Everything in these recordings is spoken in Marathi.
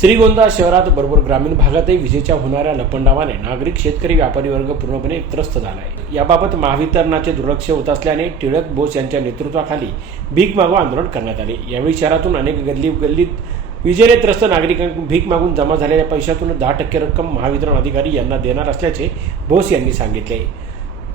श्रीगोंदा शहरात बरोबर ग्रामीण भागातही विजेच्या होणाऱ्या लपंडावाने नागरिक शेतकरी व्यापारी वर्ग पूर्णपणे त्रस्त झाला आहे याबाबत महावितरणाचे दुर्लक्ष होत असल्याने टिळक बोस यांच्या नेतृत्वाखाली भीक मागो आंदोलन करण्यात आले. यावेळी शहरातून अनेक गल्ली गल्लीत विजेने त्रस्त नागरिकांकडून भीक मागून जमा झालेल्या पैशातून दहा टक्के रक्कम महावितरण अधिकारी यांना देणार असल्याचे बोस यांनी सांगितले.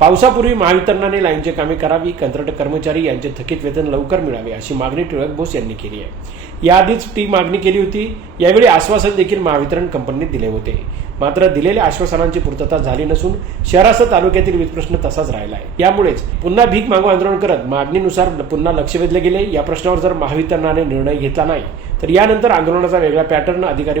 पावसापूर्वी महावितरणाने लाईनचे कामे करावी कंत्राट कर्मचारी यांचे थकीत वेतन लवकर मिळावे अशी मागणी टिळक बोस यांनी केली आहे. याआधीच ती मागणी केली होती. यावेळी आश्वासन देखील महावितरण कंपनीने दिले होते. मात्र दिलेल्या आश्वासनांची पूर्तता झाली नसून शहरासह तालुक्यातील वीज प्रश्न तसाच राहिला आहे. यामुळेच पुन्हा भीक मागू आंदोलन करत मागणीनुसार पुन्हा लक्ष वेधले गेले. या प्रश्नावर जर महावितरणाने निर्णय घेतला नाही तर यानंतर आंदोलनाचा वेगळा पॅटर्न अधिकारी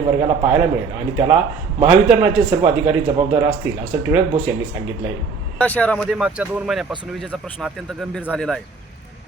वर्गाला पाहायला मिळेल आणि त्याला महावितरणाचे सर्व अधिकारी जबाबदार असतील असं टिळक बोस यांनी सांगितलं आहे शहरामध्ये मागच्या दोन महिन्यापासून विजेचा प्रश्न अत्यंत गंभीर झालेला आहे.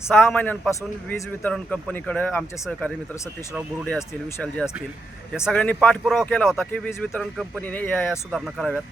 सहा महिन्यांपासून वीज वितरण कंपनीकडे आमचे सहकारी मित्र सतीशराव बुरुडे असतील विशालजी असतील या सगळ्यांनी पाठपुरावा केला होता की वीज वितरण कंपनीने या या सुधारणा कराव्यात.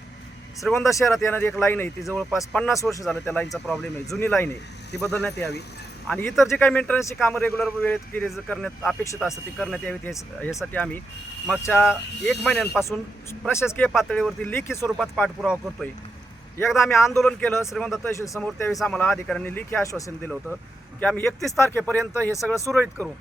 श्रीगोंदा शहरात येणारी एक लाईन आहे ती जवळपास पन्नास वर्ष झालं त्या लाईनचा प्रॉब्लेम आहे. जुनी लाईन आहे ती बदलण्यात यावी. आणि इतर जे काही मेंटेनन्सची कामं रेग्युलर वेळेत केली ज- करण्यात अपेक्षित असतं ती करण्यात यावीत हे यासाठी आम्ही मागच्या एक महिन्यांपासून प्रशासकीय पातळीवरती लेखी स्वरूपात पाठपुरावा करतोय. एकदा आम्ही आंदोलन केलं श्रीमंत तहसील समोर त्यावेळेस आम्हाला अधिकाऱ्यांनी लेखी आश्वासन दिलं होतं की आम्ही एकतीस तारखेपर्यंत हे सगळं सुरळीत करू.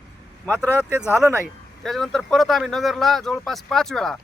मात्र ते झालं नाही. त्याच्यानंतर परत आम्ही नगरला जवळपास पाच वेळा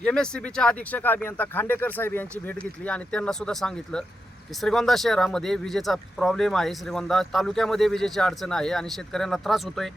एम एस सी बीच्या अधीक्षक अभियंता खांडेकर साहेब यांची भेट घेतली आणि त्यांना सुद्धा सांगितलं की श्रीगोंदा शहरामध्ये विजेचा प्रॉब्लेम आहे. श्रीगोंदा तालुक्यामध्ये विजेची अडचण आहे आणि शेतकऱ्यांना त्रास होतोय.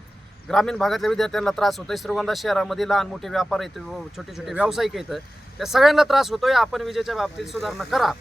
ग्रामीण भागातल्या विद्यार्थ्यांना त्रास होतोय. श्रीगोंदा शहरामध्ये लहान मोठे व्यापार आहेत छोटे छोटे व्यावसायिक आहेत त्या सगळ्यांना त्रास होतोय. आपण विजेच्या बाबतीत सुधारणा करा.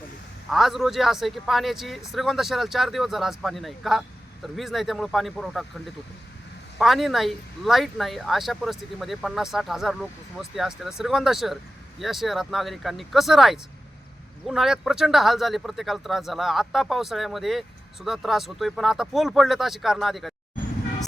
आज रोजी असं आहे की पाण्याची श्रीगोंदा शहराला चार दिवस झाला आज पाणी नाही. का? तर वीज नाही त्यामुळे पाणी पुरवठा खंडित होतो. पाणी नाही लाइट नाही अशा परिस्थितीमध्ये पन्नास साठ हजार लोक वस्ती असलेलं श्रीगोंदा शहर या शहरात नागरिकांनी कसं राहायचं? उन्हाळ्यात प्रचंड हाल झाले प्रत्येकाला त्रास झाला. आता पावसाळ्यामध्ये सुद्धा त्रास होतोय पण आता पोल पडलेत अशी कारणं अधिकारी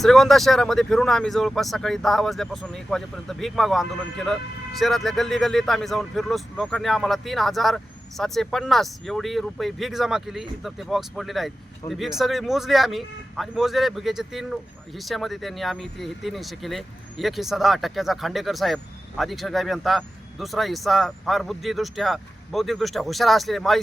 श्रीगोंदा शहरामध्ये फिरून आम्ही जवळपास सकाळी दहा वाजल्यापासून एक वाजेपर्यंत भीक मागो आंदोलन केलं. शहरातल्या गल्ली गल्लीत आम्ही जाऊन फिरलो. लोकांनी आम्हाला तीन हजार सातशे पन्नास एवढी रुपये भीक जमा केली. इतर ते बॉक्स पडलेले आहेत. ते भीक सगळी मोजली आम्ही आणि मोजलेल्या भिकेचे तीन हिश्श्यामध्ये त्यांनी आम्ही ते तीन हिस्से केले. एक हिस्सा दहा टक्क्याचा खांडेकर साहेब अधीक्षक अभियंता दुसरा हिस्सा फार बुद्धिदृष्ट्या बौद्धिकदृष्ट्या हुशार असलेले माळी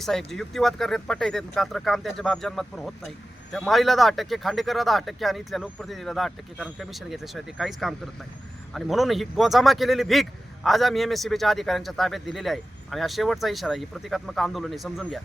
साहेब जे युक्तिवाद करण्यात पट्टा येतात. मात्र काम त्यांच्या बापजन्मात पण होत नाही. त्या माळीला दहा टक्के खांडेकरला दहा टक्के आणि इथल्या लोकप्रतिनिधीला दहा टक्के कारण कमिशन घेतल्याशिवाय ते काहीच काम करत नाही. आणि म्हणून ही गो जमा केलेली भीक आज आम्ही एम एस सी बीच्या अधिकाऱ्यांच्या ताब्यात दिलेली आहे. आणि हा शेवटचा इशारा ही प्रतिकात्मक आंदोलन आहे समजून घ्या.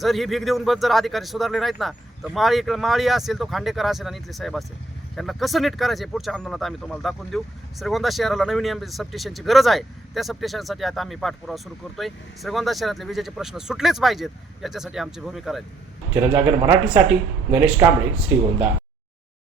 जर ही भीक देऊन बस जर अधिकारी सुधारले नाहीत ना तर माळी माळी असेल तो खांडेकर असेल आणि इथले साहेब असेल. त्यांना कसं नीट करायचं पुढच्या आंदोलनात आम्ही तुम्हाला दाखवून देऊ. श्रीगोंदा शहराला नवीन एम सबस्टेशनची गरज आहे. त्या सबस्टेशनसाठी आता आम्ही पाठपुरावा सुरू करतोय. श्रीगोंदा शहरातले विजेचे प्रश्न सुटलेच पाहिजेत. याच्यासाठी आमची भूमिका राहील. जनजागर मराठीसाठी गणेश कांबळे श्रीगोंदा.